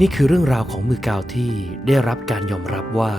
นี่คือเรื่องราวของมือกาวที่ได้รับการยอมรับว่า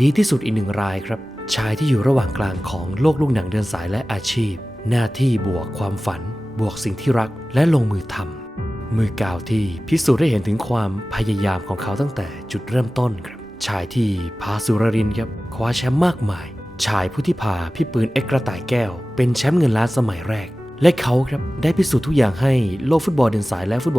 ดีที่สุดอีกหนึ่งรายครับ ชายที่อยู่ระหว่างกลางของโลกลูกหนังเดินสายและอาชีพ หน้าที่บวกความฝัน บวกสิ่งที่รักและลงมือทำมือกาวที่พิสูจน์ได้เห็นถึงความพยายามของเขาตั้งแต่จุดเริ่มต้นครับ ชายที่พาสุรรินครับคว้าแชมป์มากมาย ชายผู้ที่พาพี่ปืนเอ็กกระต่ายแก้ว เป็นแชมป์เงินล้านสมัยแรก และเขาครับได้พิสูจน์ทุกอย่างให้โลกฟุตบอลเดินสายและฟุตบ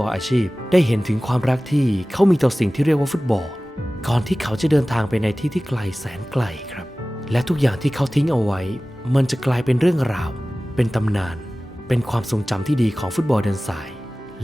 อลอาชีพ ได้เห็นถึงความรักที่เขามีต่อสิ่งที่เรียกว่าฟุตบอล ก่อนที่เขาจะเดินทางไปในที่ที่ไกลแสนไกลครับ และทุกอย่างที่เขาทิ้งเอาไว้ มันจะกลายเป็นเรื่องราว เป็นตำนาน เป็นความทรงจำที่ดีของฟุตบอลเดินสาย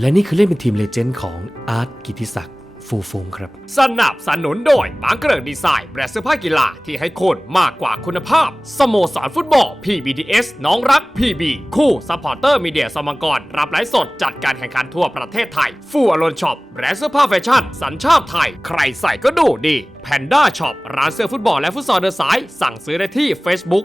และนี่คือเล่นเป็นทีมเลเจนด์ของอาร์ตกิติศักดิ์ ฟูฟงครับ สนับสนุนโดยบางเกริกดีไซน์แบรนด์เสื้อผ้ากีฬาที่ให้คุณมากกว่าคุณภาพ สโมสรฟุตบอล PBDS น้องรัก PB คู่ซัพพอร์เตอร์มีเดียสมังกร รับไลฟ์สดจัดการแข่งขันทั่วประเทศไทย ฟูอลอนช็อปแบรนด์เสื้อผ้าแฟชั่น สัญชาติไทย ใครใส่ก็ดูดีแพนด้าช็อปร้านเสื้อฟุตบอลและฟุตซอลเดินสาย สั่งซื้อได้ที่ Facebook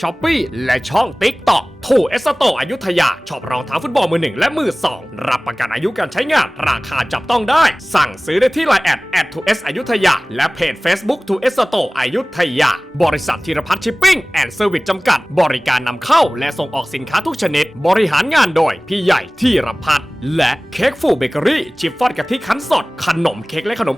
s h o p e e และช่อง TikTok ทูเอสโตอยุธยาช็อปรองเท้าฟุตบอลมือหนึ่งและมือสองรับประกันอายุการใช้งาน ราคาจับต้องได้ สั่งซื้อได้ที่ไลน์แอดแอดทูเอสอยุธยา และเพจ Facebook ทูเอสโตอยุธยา บริษัทธีรพัฒน์ชิปปิ้งแอนด์เซอร์วิสจำกัด บริการนำเข้า และส่งออกสินค้าทุกชนิด บริหารงานโดยพี่ใหญ่ธีรพัฒน์และเค้กฟูเบเกอรี่ชิฟฟ่อนกะทิคั้นสด ขนมเค้กและขนม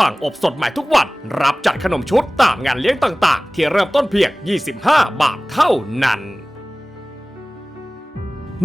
ปังอบสดใหม่ทุกวัน รับจัดขนมชุดตามงานเลี้ยงต่าง ๆ ที่เริ่มต้นเพียง 25 บาทเท่านั้น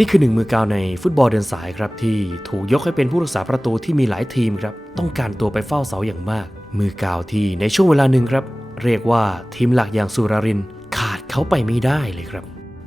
นี่คือหนึ่งมือกาวในฟุตบอลเดินสายครับที่ถูกยกให้เป็นผู้รักษาประตูที่มีหลายทีมครับต้องการตัวไปเฝ้าเสาอย่างมาก มือกาวที่ในช่วงเวลาหนึ่งครับ เรียกว่าทีมหลักอย่างสุราริน ขาดเขาไปไม่ได้เลยครับ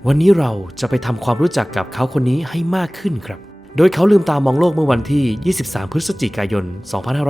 วันนี้เราจะไปทำความรู้จักกับเขาคนนี้ให้มากขึ้นครับ โดยเขาลืมตามองโลกเมื่อวันที่ 23 พฤศจิกายน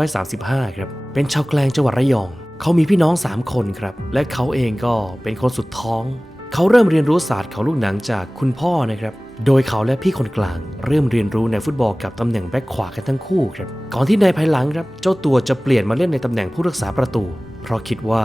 2535 ครับ เป็นชาวแกลงจังหวัดระยอง เขามีพี่น้อง 3 คนครับ และเขาเองก็เป็นคนสุดท้อง เขาเริ่มเรียนรู้ศาสตร์เขาลูกหนังจากคุณพ่อนะครับโดยเขาและพี่คนกลางเริ่มเรียนรู้ในฟุตบอลกับตำแหน่งแบ็คขวากันทั้งคู่ครับ ก่อนที่ในภายหลังครับ เจ้าตัวจะเปลี่ยนมาเล่นในตำแหน่งผู้รักษาประตู เพราะคิดว่า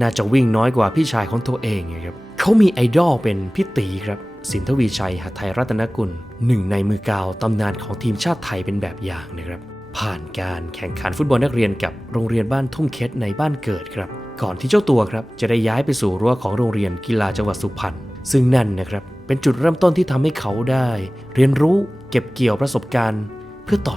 น่าจะวิ่งน้อยกว่าพี่ชายของตัวเองครับเขามีไอดอลเป็นพี่ตีครับสินทวีชัยหัตถไทยรัตนกุลหนึ่งในมือกาวตำนานของทีมชาติไทยเป็นแบบอย่างนะครับ ผ่านการแข่งขันฟุตบอลนักเรียนกับโรงเรียนบ้านทุ่งเคสในบ้านเกิดครับ ก่อนที่เจ้าตัวครับจะได้ย้ายไปสู่รั้วของโรงเรียนกีฬาจังหวัดสุพรรณซึ่งนั่นนะครับเป็นจุดเริ่มต้นที่ทำให้เขาได้ เรียนรู้เก็บเกี่ยวประสบการณ์ เพื่อต่อ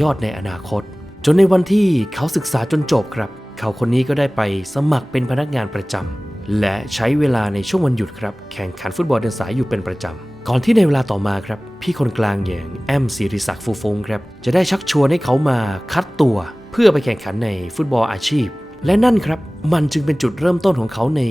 ยอดในอนาคต จนในวันที่เขาศึกษาจนจบครับ เขาคนนี้ก็ได้ไปสมัครเป็นพนักงานประจำและใช้เวลาในช่วงวันหยุดครับแข่งขันฟุตบอลเดินสายอยู่เป็นประจำก่อนที่ในเวลาต่อมาครับ พี่คนกลางอย่างแอมศิริศักดิ์ฟูฟงครับจะได้ชักชวนให้เขามาคัดตัว เพื่อไปแข่งขันในฟุตบอลอาชีพ และนั่นครับมันจึงเป็นจุดเริ่มต้นของเขาใน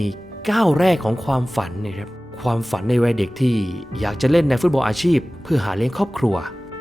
ก้าวแรกของความฝันนะครับความฝันในวัยเด็กที่อยากจะเล่นในฟุตบอลอาชีพ เพื่อหาเลี้ยงครอบครัว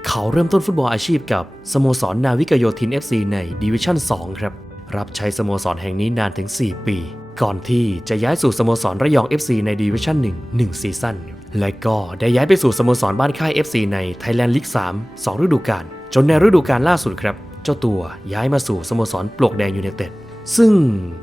เขาเริ่มต้นฟุตบอลอาชีพกับสโมสรนาวิกโยธิน FC ในดิวิชั่น 2 ครับ รับใช้สโมสรแห่งนี้นานถึง 4 ปี ก่อนที่จะย้ายสู่สโมสรระยอง FC ในดิวิชั่น 1 1 ซีซั่นและก็ได้ย้ายไปสู่สโมสรบ้านค่าย FC ใน Thailand League 3 2 ฤดูกาลจนในฤดูกาลล่าสุดครับ เจ้าตัวย้ายมาสู่สโมสรปลวกแดงยูไนเต็ด ซึ่ง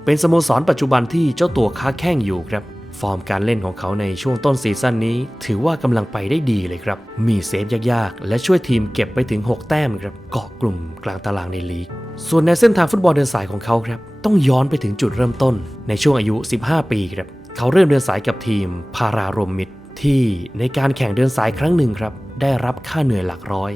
เป็นสโมสรปัจจุบันที่เจ้าตัวค้าแข้งอยู่ครับ ฟอร์มการเล่นของเขาในช่วงต้นซีซั่นนี้ ถือว่ากำลังไปได้ดีเลยครับ มีเซฟยากๆ และช่วยทีมเก็บไปถึง 6 แต้มครับเกาะกลุ่มกลางตารางในลีก ส่วนในเส้นทางฟุตบอลเดินสายของเขาครับ ต้องย้อนไปถึงจุดเริ่มต้น ในช่วงอายุ 15 ปีครับ เขาเริ่มเดินสายกับทีมพารารมมิตรที่ในการแข่งเดินสายครั้งหนึ่งครับ ได้รับค่าเหนื่อยหลักร้อย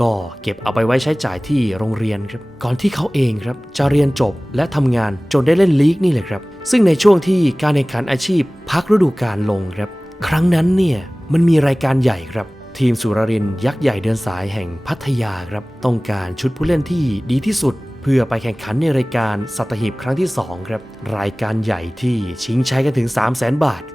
ก็เก็บเอาไปไว้ใช้จ่ายที่โรงเรียนครับก่อนที่เขาเองครับจะเรียนจบและทำงานจนได้เล่นลีกนี่แหละครับ ซึ่งในช่วงที่การแข่งขันอาชีพ พักฤดูกาลลงครับ ครั้งนั้นเนี่ยมันมีรายการใหญ่ครับ ทีมสุรรินยักษ์ใหญ่เดินสายแห่งพัทยาครับต้องการชุดผู้เล่นที่ดีที่สุด เพื่อไปแข่งขันในรายการสัตหีบครั้งที่2ครับรายการใหญ่ที่ชิงชัยกันถึง 3 0 0 0 0 0 บาท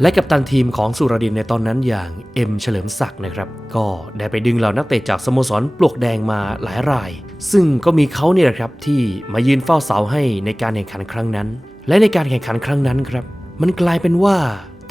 และกับตันทีมของสุรดินในตอนนั้นอย่างเอ็มเฉลิมศักดิ์นะครับ ก็ได้ไปดึงเหล่านักเตะจากสโมสรปลวกแดงมาหลายราย ซึ่งก็มีเขาเนี่ยแหละครับที่มายืนเฝ้าเสาให้ในการแข่งขันครั้งนั้น และในการแข่งขันครั้งนั้นครับ มันกลายเป็นว่า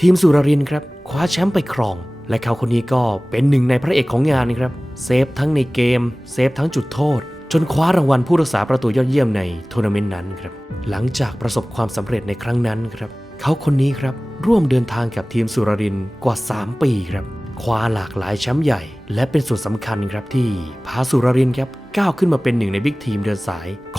ทีมสุรรินครับคว้าแชมป์ไปครอง และเขาคนนี้ก็เป็นหนึ่งในพระเอกของงานนะครับเซฟทั้งในเกมเซฟทั้งจุดโทษ จนคว้ารางวัลผู้รักษาประตูยอดเยี่ยมในทัวร์นาเมนต์นั้นครับหลังจากประสบความสำเร็จในครั้งนั้นครับเขาคนนี้ครับ ร่วมเดินทางกับทีมสุรรินกว่า 3 ปีครับคว้าหลากหลายแชมป์ใหญ่ และเป็นส่วนสำคัญครับที่พาสุรรินครับก้าวขึ้นมาเป็นหนึ่งในบิ๊กทีมเดินสายข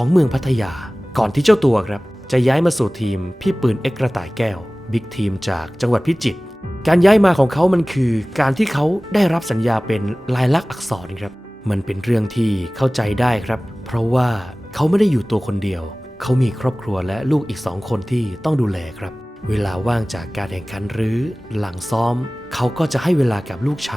องเมืองพัทยา ก่อนที่เจ้าตัวครับ จะย้ายมาสู่ทีมพี่ปืนเอ็กกระต่ายแก้วบิ๊กทีมจากจังหวัดพิจิตรการย้ายมาของเขามันคือ การที่เขาได้รับสัญญาเป็นลายลักษณ์อักษรครับ มันเป็นเรื่องที่เข้าใจได้ครับ เพราะว่าเขาไม่ได้อยู่ตัวคนเดียว เขามีครอบครัวและลูกอีกสองคนที่ต้องดูแลครับ เวลาว่างจากการแข่งขันหรือหลังซ้อม เขาก็จะให้เวลากับลูกช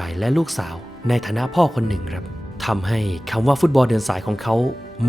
ายและลูกสาว ในฐานะพ่อคนหนึ่งครับทำให้คำว่าฟุตบอลเดินสายของเขา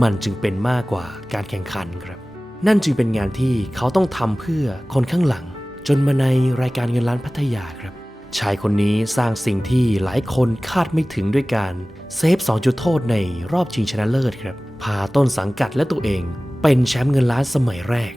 มันจึงเป็นมากกว่าการแข่งขันครับ นั่นจึงเป็นงานที่เขาต้องทำเพื่อคนข้างหลัง จนมาในรายการเงินล้านพัทยาครับ ชายคนนี้สร้างสิ่งที่หลายคนคาดไม่ถึงด้วยการเซฟ2จุดโทษในรอบชิงชนะเลิศครับ พาต้นสังกัดและตัวเอง เป็นแชมป์เงินล้านสมัยแรก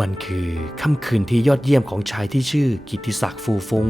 มันคือค่ำคืนที่ยอดเยี่ยมของชายที่ชื่อกิติศักดิ์ฟูฟุง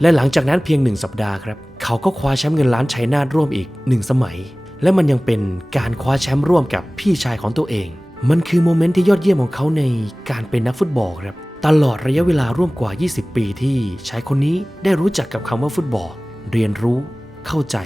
และหลังจากนั้นเพียงหนึ่งสัปดาห์ครับ เขาก็คว้าแชมป์เงินล้านชัยนาทร่วมอีกหนึ่งสมัย และมันยังเป็นการคว้าแชมป์ร่วมกับพี่ชายของตัวเอง มันคือโมเมนต์ที่ยอดเยี่ยมของเขาในการเป็นนักฟุตบอลครับ ตลอดระยะเวลาร่วมกว่า 20 ปีที่ชายคนนี้ได้รู้จักกับคำว่าฟุตบอล เรียนรู้ เข้าใจ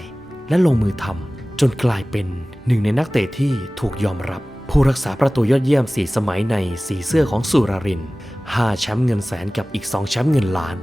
และลงมือทำจนกลายเป็นหนึ่งในนักเตะที่ถูกยอมรับ ผู้รักษาประตูยอดเยี่ยม 4 สมัยในสีเสื้อของสุรารินทร์5แชมป์เงินแสนกับอีก 2 แชมป์เงินล้าน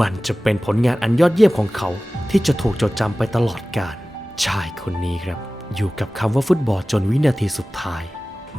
มันจะเป็นผลงานอันยอดเยี่ยมของเขา ที่จะถูกจดจำไปตลอดกาลชายคนนี้ครับ อยู่กับคำว่าฟุตบอลจนวินาทีสุดท้าย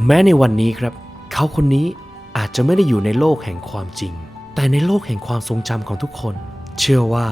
แม้ในวันนี้ครับ เขาคนนี้อาจจะไม่ได้อยู่ในโลกแห่งความจริง แต่ในโลกแห่งความทรงจำของทุกคน เชื่อว่า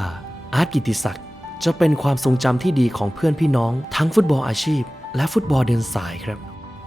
อาร์ตกิติศักดิ์จะเป็นความทรงจำที่ดีของเพื่อนพี่น้อง ทั้งฟุตบอลอาชีพ และฟุตบอลเดินสายครับ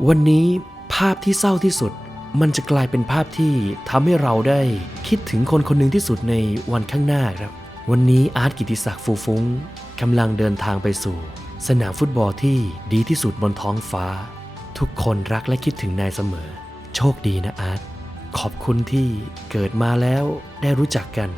วันนี้ภาพที่เศร้าที่สุด มันจะกลายเป็นภาพที่ทำให้เราได้คิดถึงคนคนหนึ่งที่สุดในวันข้างหน้าครับ วันนี้อาร์ตกิติศักดิ์ฟูฟุ้งกำลังเดินทางไปสู่ สนามฟุตบอลที่ดีที่สุดบนท้องฟ้า ทุกคนรักและคิดถึงนายเสมอ โชคดีนะอาร์ตขอบคุณที่เกิดมาแล้วได้รู้จักกัน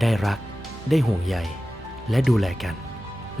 ได้รัก ได้ห่วงใย และดูแลกัน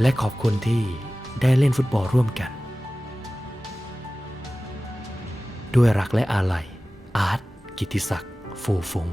และขอบคุณที่ได้เล่นฟุตบอลร่วมกัน ด้วยรักและอาลัยอาร์ตกิติศักดิ์ฟูฟง